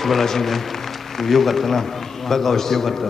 素晴らしいねよかったなバカをしてよかった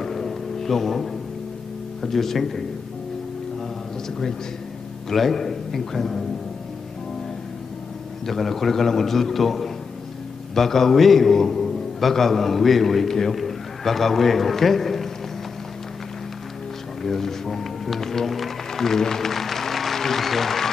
どうも How do you think? Uh, that's great, Right? incredible. だからこれからもずっとバカウェイをバカのウェイを行けよバカウェイ OK? So beautiful, beautiful, beautiful, beautiful.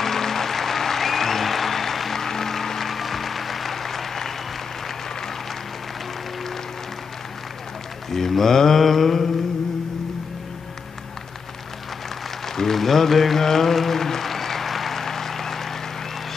船出が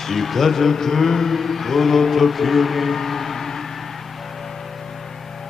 近づくこの時に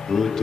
ふと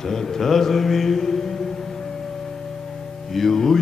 佇み夕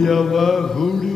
山振り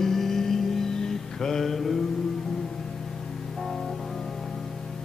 返る。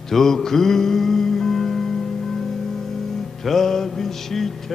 遠く旅して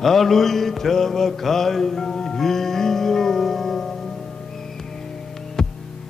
歩いたばかりよ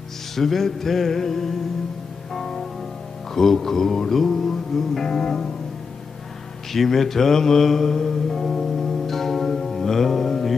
すべて心の決めたままに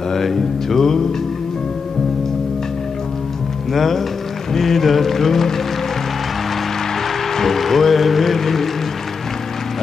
愛と涙と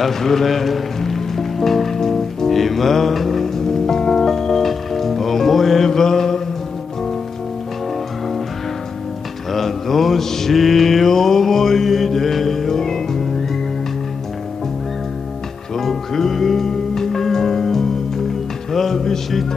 溢れ今思えば楽しい思い出よ。遠く旅して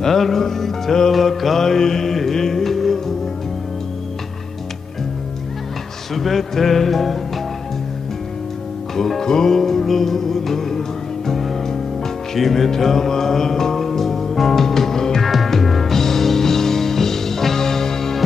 歩いた若いよすべて心の決めたまま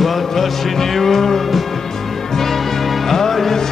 私には愛す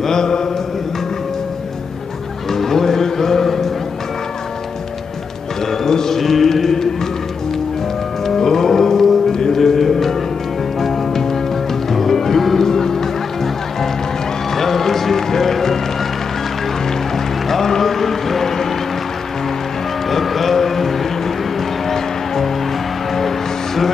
love